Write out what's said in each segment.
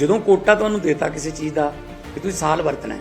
ਜਦੋਂ ਕੋਟਾ ਤੁਹਾਨੂੰ ਦੇਤਾ ਕਿਸੇ ਚੀਜ਼ ਦਾ ਕਿ ਤੁਸੀਂ ਸਾਲ ਵਰਤਣਾ ਹੈ,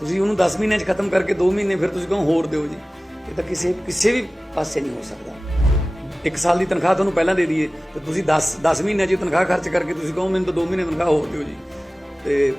ਤੁਸੀਂ ਉਹਨੂੰ 10 ਮਹੀਨਿਆਂ 'ਚ ਖਤਮ ਕਰਕੇ 2 ਮਹੀਨੇ ਫਿਰ ਤੁਸੀਂ ਕਹੋ ਹੋਰ ਦਿਓ ਜੀ, ਇਹ ਤਾਂ ਕਿਸੇ ਕਿਸੇ ਵੀ ਪਾਸੇ ਨਹੀਂ ਹੋ ਸਕਦਾ। ਇੱਕ ਸਾਲ ਦੀ ਤਨਖਾਹ ਤੁਹਾਨੂੰ ਪਹਿਲਾਂ ਦੇ ਦਈਏ, ਤੇ ਤੁਸੀਂ 10 10 ਮਹੀਨਿਆਂ 'ਚ ਤਨਖਾਹ ਖਰਚ ਕਰਕੇ ਤੁਸੀਂ ਕਹੋ ਮੈਨੂੰ ਤਾਂ 2 ਮਹੀਨੇ ਤਨਖਾਹ ਹੋਰ ਦਿਓ ਜੀ। ਤੇ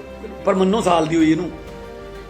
ਪਰ ਮੰਨੋ ਸਾਲ ਦੀ ਹੋਈ ਇਹਨੂੰ।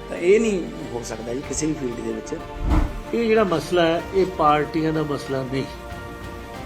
ਤਾਂ ਇਹ ਨਹੀਂ ਹੋ ਸਕਦਾ ਜੀ ਕਿਸੇ ਵੀ ਫੀਲਡ ਦੇ ਵਿੱਚ। ਇਹ ਜਿਹੜਾ ਮਸਲਾ ਹੈ, ਇਹ ਪਾਰਟੀਆਂ ਦਾ ਮਸਲਾ ਨਹੀਂ।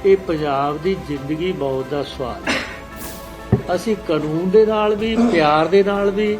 ਇਹ ਪੰਜਾਬ ਦੀ ਜ਼ਿੰਦਗੀ ਮੌਤ ਦਾ ਸਵਾਲ ਹੈ। ਅਸੀਂ ਕਾਨੂੰਨ ਦੇ ਨਾਲ ਵੀ ਪਿਆਰ ਦੇ ਨਾਲ ਵੀ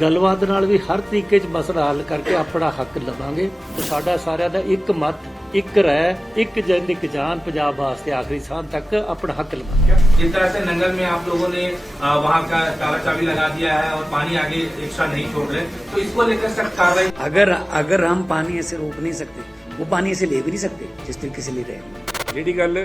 ਗੱਲਬਾਤ ਨਾਲ ਵੀ ਹਰ ਤਰੀਕੇ 'ਚ ਮਸਲਾ ਹੱਲ ਕਰਕੇ ਆਪਣਾ ਹੱਕ ਲਵਾਂਗੇ ਤੇ ਸਾਡਾ ਸਾਰਿਆਂ ਦਾ ਇੱਕ ਮਤ ਇੱਕ ਰਹਿ ਇੱਕ ਜਨ ਇੱਕ ਜਾਨ ਪੰਜਾਬ ਵਾਸਤੇ ਆਖਰੀ ਸਾਹ ਤੱਕ ਆਪਣਾ ਹੱਕ ਲਵਾਂਗੇ जिस तरह से नंगल में आप लोगों ने आ, वहाँ का ताला चाबी लगा दिया है और पानी आगे एक्स्ट्रा नहीं छोड़ रहे तो इसको लेकर सख्त कार्रवाई अगर अगर हम पानी ऐसे रोक नहीं सकते वो पानी ऐसे ले भी नहीं सकते जिस तरीके से ले रहे हैं ਜਿਹੜੀ ਗੱਲ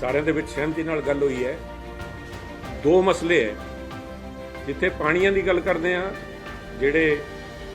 ਸਾਰਿਆਂ ਦੇ ਵਿੱਚ ਸਹਿਮਤੀ ਨਾਲ ਗੱਲ ਹੋਈ ਹੈ ਦੋ ਮਸਲੇ ਹੈ, ਜਿੱਥੇ ਪਾਣੀਆਂ ਦੀ ਗੱਲ ਕਰਦੇ ਆ ਜਿਹੜੇ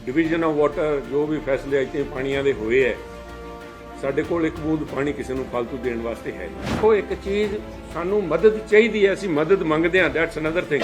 ਡਿਵੀਜ਼ਨ ਆਫ ਵਾਟਰ ਜੋ ਵੀ ਫੈਸਲੇ ਇੱਥੇ ਪਾਣੀਆਂ ਦੇ ਹੋਏ ਹੈ। ਸਾਡੇ ਕੋਲ ਇੱਕ ਬੂੰਦ ਪਾਣੀ ਕਿਸੇ ਨੂੰ ਫालतू ਦੇਣ ਵਾਸਤੇ ਹੈ ਨਹੀਂ। ਉਹ ਇੱਕ ਚੀਜ਼ ਸਾਨੂੰ ਮਦਦ ਚਾਹੀਦੀ ਹੈ, ਅਸੀਂ ਮਦਦ ਮੰਗਦੇ ਹਾਂ ਦੈਟਸ ਅਨਦਰ ਥਿੰਗ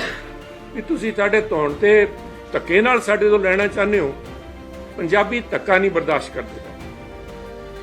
ਵੀ ਤੁਸੀਂ ਸਾਡੇ ਧੌਣ ਤੇ ਧੱਕੇ ਨਾਲ ਸਾਡੇ ਤੋਂ ਲੈਣਾ ਚਾਹੁੰਦੇ ਹੋ, ਪੰਜਾਬੀ ਧੱਕਾ ਨਹੀਂ ਬਰਦਾਸ਼ਤ ਕਰਦੇ।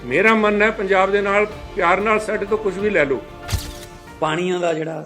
ਮੇਰਾ ਮਨ ਹੈ, ਪੰਜਾਬ ਦੇ ਨਾਲ, ਪਿਆਰ ਨਾਲ ਸਾਡੇ ਤੋਂ ਕੁਝ ਵੀ ਲੈ ਲਓ। ਪਾਣੀਆਂ ਦਾ ਜਿਹੜਾ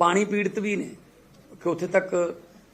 ਪਾਣੀ ਪੀੜਤ ਵੀ ਨੇ। ਕਿ ਉੱਥੇ ਤੱਕ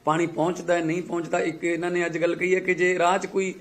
ਪਾਣੀ ਪਹੁੰਚਦਾ ਹੈ, ਨਹੀਂ ਪਹੁੰਚਦਾ, ਇੱਕ ਇਹਨਾਂ ਨੇ ਅੱਜ ਗੱਲ ਕਹੀ ਹੈ ਕਿ ਜੇ ਰਾਹ 'ਚ ਕੋਈ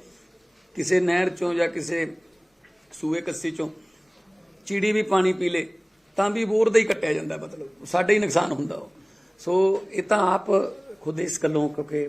ਕਿਸੇ ਨਹਿਰ ਚੋਂ ਜਾਂ ਕਿਸੇ ਸੂਏ ਕੱਸੀ ਚੋਂ ਚਿੜੀ ਵੀ ਪਾਣੀ ਪੀ ਲੇ, ਤਾਂ ਵੀ ਬੋਰ ਦਾ ਹੀ ਕੱਟਿਆ ਜਾਂਦਾ ਮਤਲਬ। ਸਾਡੇ ਹੀ ਨੁਕਸਾਨ ਹੁੰਦਾ ਉਹ। ਸੋ ਇਹ ਤਾਂ ਆਪ ਖੁਦ ਇਸ ਗੱਲੋਂ ਕਿਉਂਕਿ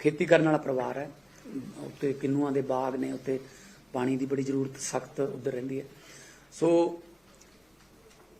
ਖੇਤੀ ਕਰਨ ਵਾਲਾ ਪਰਿਵਾਰ ਹੈ। ਉੱਤੇ ਕਿੰਨੂਆਂ ਦੇ ਬਾਗ ਨੇ ਉੱਤੇ ਪਾਣੀ ਦੀ ਬੜੀ ਜ਼ਰੂਰਤ ਸਖਤ ਉੱਧਰ ਰਹਿੰਦੀ ਹੈ। ਸੋ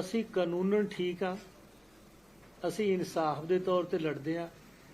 ਅਸੀਂ ਕਾਨੂੰਨਨ ਠੀਕ ਆ, ਅਸੀਂ ਇਨਸਾਫ ਦੇ ਤੌਰ ਤੇ ਲੜਦੇ ਆ।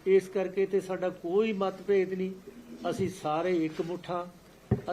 ਇਸ ਕਰਕੇ ਤੇ ਸਾਡਾ ਕੋਈ ਮਤਭੇਦ ਨਹੀਂ। ਅਸੀਂ ਸਾਰੇ ਇੱਕ ਮੁੱਠਾ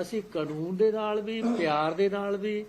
ਅਸੀਂ ਕਾਨੂੰਨ ਦੇ ਨਾਲ ਵੀ, ਪਿਆਰ ਦੇ ਨਾਲ ਵੀ,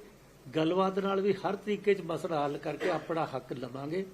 ਗੱਲਬਾਤ ਨਾਲ ਵੀ ਹਰ ਤਰੀਕੇ 'ਚ ਮਸਲਾ ਹੱਲ ਕਰਕੇ ਆਪਣਾ ਹੱਕ ਲਵਾਂਗੇ।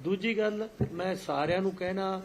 ਦੂਜੀ ਗੱਲ, ਮੈਂ ਸਾਰਿਆਂ ਨੂੰ ਕਹਿਣਾ,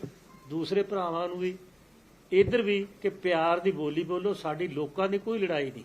ਦੂਸਰੇ ਭਰਾਵਾਂ ਨੂੰ ਵੀ, ਇੱਧਰ ਵੀ ਕਿ ਪਿਆਰ ਦੀ ਬੋਲੀ ਬੋਲੋ, ਸਾਡੀ ਲੋਕਾਂ ਦੀ ਕੋਈ ਲੜਾਈ ਨਹੀਂ।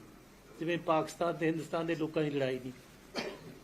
ਜਿਵੇਂ ਪਾਕਿਸਤਾਨ ਤੇ ਹਿੰਦੁਸਤਾਨ ਦੇ ਲੋਕਾਂ ਦੀ ਲੜਾਈ ਨਹੀਂ।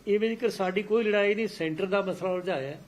ਇਵੇਂ ਜੇਕਰ ਸਾਡੀ ਕੋਈ ਲੜਾਈ ਨਹੀਂ ਸੈਂਟਰ ਦਾ ਮਸਲਾ ਉਲਝਾਇਆ ਹੈ।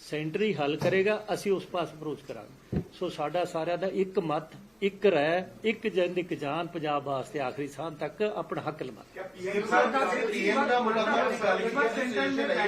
ਸੈਂਟਰ ਹੀ ਹੱਲ ਕਰੇਗਾ ਅਸੀਂ ਉਸ ਪਾਸ ਅਪਰੋਚ ਕਰਾਂਗੇ ਸੋ ਸਾਡਾ ਸਾਰਿਆਂ ਦਾ ਇੱਕ ਮਤ ਇੱਕ ਰਹਿ ਇੱਕ ਜਿੰਦ ਇੱਕ ਜਾਨ ਪੰਜਾਬ ਵਾਸਤੇ ਆਖਰੀ ਸਾਹ ਤੱਕ ਆਪਣਾ ਹੱਕ ਲਵਾਂਗੇ ਪੀਐਮ ਸਾਹਿਬ ਦਾ ਪੀਐਮ ਦਾ ਮੁਲਾਕਾਤ ਇਸ ਗੱਲ की सिचुएशन है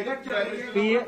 पी-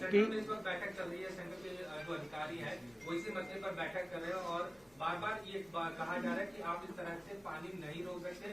सेंटर में इस वक्त बैठक चल रही है सेंटर के जो अधिकारी है वो इसी मसले पर बैठक कर रहे हैं और बार बार ये बात कहा जा रहा है कि आप इस तरह से पानी नहीं रोक सकते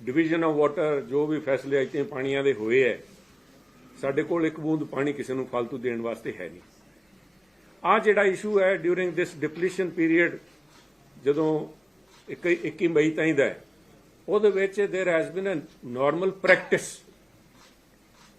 ਡਿਵੀਜ਼ਨ ਆਫ ਵਾਟਰ ਜੋ ਵੀ ਫੈਸਲੇ ਅੱਜ ਪਾਣੀਆਂ ਦੇ ਹੋਏ ਐ, ਸਾਡੇ ਕੋਲ ਇੱਕ ਬੂੰਦ ਪਾਣੀ ਕਿਸੇ ਨੂੰ ਫालतू ਦੇਣ ਵਾਸਤੇ ਹੈ ਨਹੀਂ। ਆ ਜਿਹੜਾ ਇਸ਼ੂ ਹੈ ਡਿਊਰਿੰਗ ਦਿਸ ਡਿਪਲੀਸ਼ਨ ਪੀਰੀਅਡ ਜਦੋਂ 21 ਮਈ ਤਾਈਂ ਦਾ ਉਹਦੇ ਵਿੱਚ there has been a normal practice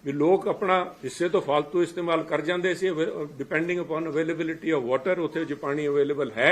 ਵੀ ਲੋਕ ਆਪਣਾ ਹਿੱਸੇ ਤੋਂ ਫालतू ਇਸਤੇਮਾਲ ਕਰ ਜਾਂਦੇ ਸੀ depending upon availability of water ਉੱਥੇ ਜੇ ਪਾਣੀ ਅਵੇਲੇਬਲ ਹੈ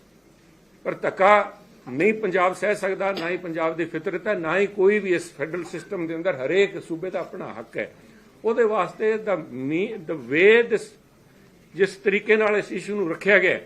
ਪਰ ਧੱਕਾ ਨਹੀਂ ਪੰਜਾਬ ਸਹਿ ਸਕਦਾ, ਨਾ ਹੀ ਪੰਜਾਬ ਦੀ ਫਿਤਰਤ ਹੈ, ਨਾ ਹੀ ਕੋਈ ਵੀ ਇਸ ਫੈਡਰਲ ਸਿਸਟਮ ਦੇ ਅੰਦਰ ਹਰੇਕ ਸੂਬੇ ਦਾ ਆਪਣਾ ਹੱਕ ਹੈ। ਉਹਦੇ ਵਾਸਤੇ ਦਾ ਦ ਵੇ ਦਿਸ ਜਿਸ ਤਰੀਕੇ ਨਾਲ ਇਸ ਇਸ਼ੂ ਨੂੰ ਰੱਖਿਆ ਗਿਆ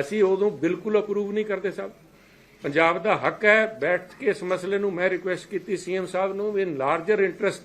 ਅਸੀਂ ਉਦੋਂ ਬਿਲਕੁਲ ਅਪਰੂਵ ਨਹੀਂ ਕਰਦੇ ਸਾਹਿਬ ਪੰਜਾਬ ਦਾ ਹੱਕ ਹੈ, ਬੈਠ ਕੇ ਇਸ ਮਸਲੇ ਨੂੰ ਮੈਂ ਰਿਕੁਐਸਟ ਕੀਤੀ ਸੀਐਮ ਸਾਹਿਬ ਨੂੰ ਇਨ ਲਾਰਜਰ ਇੰਟਰਸਟ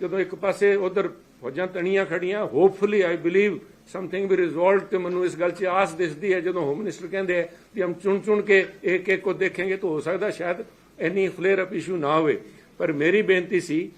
ਜਦੋਂ ਇੱਕ ਪਾਸੇ ਉਧਰ ਫੌਜਾਂ ਤਣੀਆਂ ਖੜੀਆਂ hopefully I believe something we resolved ਤੇ ਮੈਨੂੰ ਇਸ ਗੱਲ 'ਚ ਆਸ ਦਿਸਦੀ ਹੈ ਜਦੋਂ ਹੋਮ ਮਿਨਿਸਟਰ ਕਹਿੰਦੇ ਆ ਕਿ ਹਮ ਚੁਣ ਚੁਣ ਕੇ ਇੱਕ ਇੱਕ ਕੋ ਦੇਖेंगे ਤਾਂ ਹੋ ਸਕਦਾ ਸ਼ਾਇਦ ਇੰਨੀ ਫਲੇਅਰ ਅਪ ਇਸ਼ੂ ਨਾ ਹੋਵੇ। ਪਰ ਮੇਰੀ ਬੇਨਤੀ ਸੀ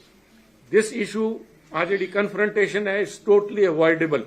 this issue or ਜਿਹੜੀ confrontation ਹੈ is totally avoidable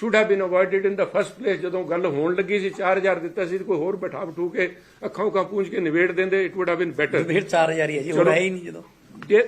should have been avoided in the first place ਜਦੋਂ ਗੱਲ ਹੋਣ ਲੱਗੀ ਸੀ 4000 ਦਿੱਤਾ ਸੀ ਕੋਈ ਹੋਰ ਬਿਠਾ ਬਠੂ ਕੇ ਅੱਖਾਂ ਉਕਾਂ ਪੂੰਝ ਕੇ ਨਿਵੇੜ ਦਿੰਦੇ it would have been better ਨਿਵੇੜ 4000 ਹੀ ਹੈ ਜੀ ਹੋਣਾ ਹੀ ਨਹੀਂ ਜਦੋਂ। ਇਹ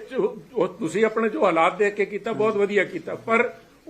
ਤੁਸੀਂ ਆਪਣੇ ਜੋ ਹਾਲਾਤ ਦੇਖ ਕੇ ਕੀਤਾ ਬਹੁਤ ਵਧੀਆ ਕੀਤਾ। ਪਰ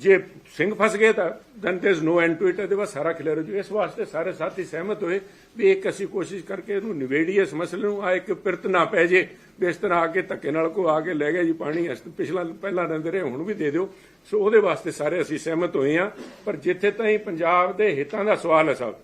ਜੇ ਸਿੰਘ ਫਸ ਗਏ ਤਾਂ then there is no end to it ਇਹਦੇ ਬਾਅਦ ਸਾਰਾ ਕਲੀਅਰ ਹੋ ਜੂ। ਇਸ ਵਾਸਤੇ ਸਾਰੇ ਸਾਥੀ ਸਹਿਮਤ ਹੋਏ ਵੀ ਇੱਕ ਅਸੀਂ ਕੋਸ਼ਿਸ਼ ਕਰਕੇ ਇਹਨੂੰ ਨਿਵੇੜੀਏ ਇਸ ਮਸਲੇ ਨੂੰ। ਆ ਇੱਕ ਪਿਰਤ ਨਾ ਪੈ ਜੇ ਵੀ ਇਸ ਤਰ੍ਹਾਂ ਆ ਕੇ ਧੱਕੇ ਨਾਲ ਕੋ ਆ ਕੇ ਲੈ ਗਿਆ ਜੀ ਪਾਣੀ ਪਿਛਲਾ ਪਹਿਲਾਂ ਰਹਿੰਦੇ ਰਹੇ ਹੁਣ ਵੀ ਦੇ ਦਿਓ। ਸੋ ਉਹਦੇ ਵਾਸਤੇ ਸਾਰੇ ਅਸੀਂ ਸਹਿਮਤ ਹੋਏ ਆ ਪਰ ਜਿੱਥੇ ਤਾਈਂ ਪੰਜਾਬ ਦੇ ਹਿੱਤਾਂ ਦਾ ਸਵਾਲ ਹੈ ਸਾਹਿਬ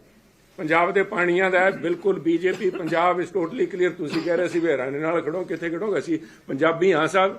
ਪੰਜਾਬ ਦੇ ਪਾਣੀਆਂ ਦਾ ਹੈ, ਬਿਲਕੁਲ ਬੀਜੇਪੀ ਪੰਜਾਬ ਇਸ ਟੋਟਲੀ ਕਲੀਅਰ ਤੁਸੀਂ ਕਹਿ ਰਹੇ ਸੀ ਵੀ ਹਰਿਆਣੇ ਨਾਲ ਖੜੋ ਕਿੱਥੇ ਖੜੋਗੇ? ਅਸੀਂ ਪੰਜਾਬੀ ਹਾਂ ਸਾਹਿਬ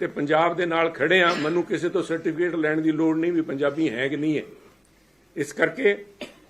ਤੇ ਪੰਜਾਬ ਦੇ ਨਾਲ ਖੜੇ ਆ, ਮੈਨੂੰ ਕਿਸੇ ਤੋਂ ਸਰਟੀਫਿਕੇਟ ਲੈਣ ਦੀ ਲੋੜ ਨਹੀਂ ਵੀ ਪੰਜਾਬੀ ਹੈ ਕਿ ਨਹੀਂ ਹੈ ਇਸ ਕਰਕੇ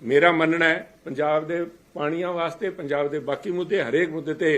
ਮੇਰਾ ਮੰਨਣਾ ਹੈ, ਪੰਜਾਬ ਦੇ ਪਾਣੀਆਂ ਵਾਸਤੇ, ਪੰਜਾਬ ਦੇ ਬਾਕੀ ਮੁੱਦੇ, ਹਰੇਕ ਮੁੱਦੇ ਤੇ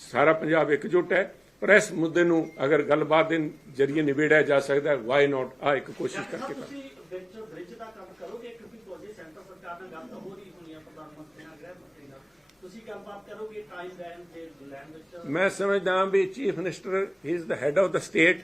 ਸਾਰਾ ਪੰਜਾਬ ਇਕਜੁੱਟ ਹੈ ਪਰ ਇਸ ਮੁੱਦੇ ਨੂੰ ਅਗਰ ਗੱਲਬਾਤ ਦੇ ਜ਼ਰੀਏ ਨਿਬੇੜਿਆ ਜਾ ਸਕਦਾ ਹੈ ਵਾਈ ਨਾਟ ਆ ਇੱਕ ਕੋਸ਼ਿਸ਼ ਕਰਕੇ ਕਰਾਂਗੇ। ਤੁਸੀਂ ਵਿੱਚ ਬ੍ਰਿਜ ਦਾ ਕੰਮ ਕਰੋਗੇ ਕਿਉਂਕਿ ਤੁਹਾਡੀ ਸੈਂਟਰ ਸਰਕਾਰ ਨਾਲ ਗੱਲ ਤਾਂ ਹੋ ਰਹੀ ਹੋਣੀ ਹੈ ਪ੍ਰਧਾਨ ਮੰਤਰੀ ਨਾਲ ਗ੍ਰਹਿ ਮੰਤਰੀ ਨਾਲ ਤੁਸੀਂ ਗੱਲਬਾਤ ਕਰੋਗੇ ਟਾਈਮ ਲੈਣ ਤੇ ਲੈਣ ਵਿੱਚ? ਮੈਂ ਸਮਝਦਾ ਹਾਂ ਵੀ chief minister is the head of the state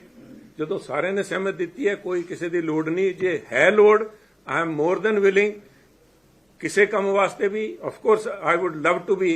ਜਦੋਂ ਸਾਰਿਆਂ ਨੇ ਸਹਿਮਤ ਦਿੱਤੀ ਹੈ, ਕੋਈ ਕਿਸੇ ਦੀ ਲੋੜ ਨਹੀਂ। ਜੇ ਹੈ ਲੋੜ I am more than willing ਕਿਸੇ ਕੰਮ ਵਾਸਤੇ ਵੀ of course I would love to be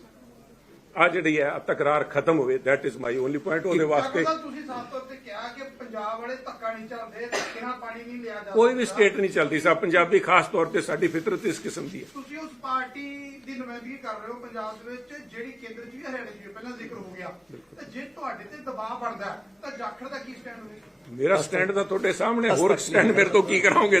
ਆ ਜਿਹੜੀ ਹੈ ਤਕਰਾਰ ਖਤਮ ਹੋਵੇ that is my only point ਉਹਦੇ ਵਾਸਤੇ ਸਾਹਿਬ, ਤੁਸੀਂ ਸਾਫ਼ ਤੌਰ ਤੇ ਕਿਹਾ ਕਿ ਪੰਜਾਬ ਵਾਲੇ ਧੱਕਾ ਨਹੀਂ ਚੱਲਦੇ ਧੱਕੇ ਨਾਲ ਪਾਣੀ ਨਹੀਂ ਲਿਆ ਜਾ ਕੋਈ ਵੀ। ਸਟੇਟ ਨਹੀਂ ਚੱਲਦੀ ਸਾਹਿਬ ਪੰਜਾਬੀ ਖਾਸ ਤੌਰ ਤੇ ਸਾਡੀ ਫਿਤਰਤ ਇਸ ਕਿਸਮ ਦੀ ਹੈ। ਤੁਸੀਂ ਉਸ ਪਾਰਟੀ ਦੀ ਨੁਮਾਇੰਦਗੀ ਕਰ ਰਹੇ ਹੋ ਪੰਜਾਬ ਦੇ ਵਿੱਚ ਜਿਹੜੀ ਕੇਂਦਰ 'ਚ ਵੀ ਹਰਿਆਣੇ 'ਚ ਵੀ ਪਹਿਲਾਂ ਜ਼ਿਕਰ ਹੋ ਗਿਆ। ਤੇ ਜੇ ਤੁਹਾਡੇ ਤੇ ਦਬਾਅ ਬਣਦਾ ਤਾਂ ਜਾਖੜ ਦਾ ਕੀ ਸਟੈਂਡ ਹੋਵੇਗਾ ਮੇਰਾ ਸਟੈਂਡ ਤਾਂ ਤੁਹਾਡੇ ਸਾਹਮਣੇ ਹੋਰ ਸਟੈਂਡ ਮੇਰੇ ਤੋਂ ਕੀ ਕਰਾਉਂਗੇ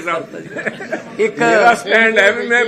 ਸਾਹਿਬ ਇੱਕ ਮੇਰਾ ਸਟੈਂਡ ਹੈ ਵੀ ਮੈਂ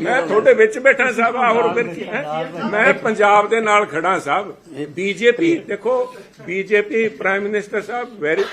ਮੈਂ ਤੁਹਾਡੇ ਵਿੱਚ ਬੈਠਾ ਸਾਹਿਬ ਆ ਹੋਰ ਫਿਰ ਕੀ ਹੈ? ਮੈਂ ਪੰਜਾਬ ਦੇ ਨਾਲ ਖੜਾ ਸਾਹਿਬ। ਬੀਜੇਪੀ ਦੇਖੋ ਬੀਜੇਪੀ ਪ੍ਰਾਈਮ ਮਿਨਿਸਟਰ ਸਾਹਿਬ ਵੈਰੀ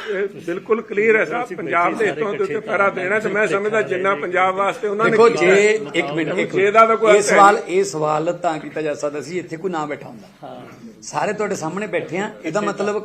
ਬਿਲਕੁਲ ਕਲੀਅਰ ਹੈ ਸਾਹਿਬ। ਪੰਜਾਬ ਦੇ ਹਿੱਤਾਂ ਦੇ ਉੱਤੇ ਪੈਰਾ ਦੇਣਾ ਤੇ ਮੈਂ ਸਮਝਦਾ ਜਿੰਨਾ ਪੰਜਾਬ ਵਾਸਤੇ ਉਹਨਾਂ ਨੇ ਦੇਖੋ ਜੇ ਹੈ, ਇੱਕ ਮਿੰਟ ਇੱਕ ਜੇ ਦਾ ਤਾਂ ਕੋਈ ਇਹ ਸਵਾਲ। ਇਹ ਸਵਾਲ ਤਾਂ ਕੀਤਾ ਜਾ ਸਕਦਾ ਸੀ ਇੱਥੇ ਕੋਈ ਨਾ ਬੈਠਾ ਹੁੰਦਾ। ਸਾਰੇ ਤੁਹਾਡੇ ਸਾਹਮਣੇ ਬੈਠੇ ਆ ਇਹਦਾ ਮਤਲਬ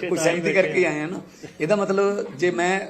ਕੋਈ ਸਹਿਮਤੀ ਕਰਕੇ ਆਏ ਆ ਨਾ। ਇਹਦਾ ਮਤਲਬ ਜੇ ਮੈਂ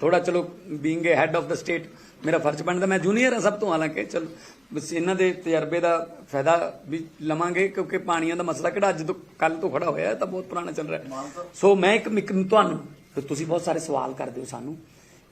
ਥੋੜਾ ਚਲੋ being a head of the state ਮੇਰਾ ਫਰਜ਼ ਬਣਦਾ ਮੈਂ ਜੂਨੀਅਰ ਆ ਸਭ ਤੋਂ ਹਾਲਾਂਕਿ ਚਲ ਬਸ ਇਹਨਾਂ ਦੇ ਤਜਰਬੇ ਦਾ ਫਾਇਦਾ ਵੀ ਲਵਾਂਗੇ ਕਿਉਂਕਿ ਪਾਣੀਆਂ ਦਾ ਮਸਲਾ ਕਿਹੜਾ ਅੱਜ ਤੋਂ ਕੱਲ ਤੋਂ ਖੜਾ ਹੋਇਆ ਹੈ ਤਾਂ ਬਹੁਤ ਪੁਰਾਣਾ ਚੱਲ ਰਿਹਾ। ਹੈ। ਸੋ ਮੈਂ ਇੱਕ ਤੁਹਾਨੂੰ ਤੁਸੀਂ ਬਹੁਤ ਸਾਰੇ ਸਵਾਲ ਕਰਦੇ ਹੋ ਸਾਨੂੰ।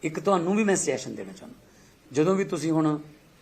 ਇੱਕ ਤੁਹਾਨੂੰ ਵੀ ਮੈਂ ਸਜੈਸ਼ਨ ਦੇਣਾ ਚਾਹੁੰਦਾ। ਜਦੋਂ ਵੀ ਤੁਸੀਂ ਹੁਣ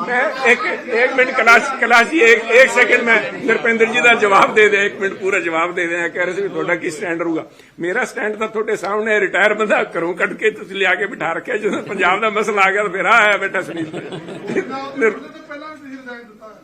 मैं एक एक मिनट कलाश कलाश जी एक एक सेकंड में ਨਰਪਿੰਦਰ ਜੀ ਦਾ ਜਵਾਬ ਦੇ ਦੇ ਇੱਕ ਮਿੰਟ ਪੂਰਾ ਜਵਾਬ ਦੇ ਦੇ ਕਹਿ ਰਹੇ ਸੀ ਤੁਹਾਡਾ ਕੀ ਸਟੈਂਡ ਰਹੂਗਾ। ਮੇਰਾ ਸਟੈਂਡ ਤਾਂ ਤੁਹਾਡੇ ਸਾਹਮਣੇ ਰਿਟਾਇਰ ਬੰਦਾ ਘਰੋਂ ਕੱਢ ਕੇ ਤੁਸੀਂ ਲਿਆ ਕੇ ਬਿਠਾ ਰੱਖਿਆ ਜਦੋਂ ਪੰਜਾਬ ਦਾ ਮਸਲਾ ਆ ਗਿਆ ਫਿਰ ਆਇਆ ਬੇਟਾ ਸੁਨੀਲ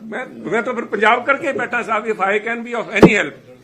ਮੈਂ ਮੈਂ ਤਾਂ ਫਿਰ ਪੰਜਾਬ ਕਰਕੇ ਬੈਠਾ ਸਾਹਿਬ if I can be of any help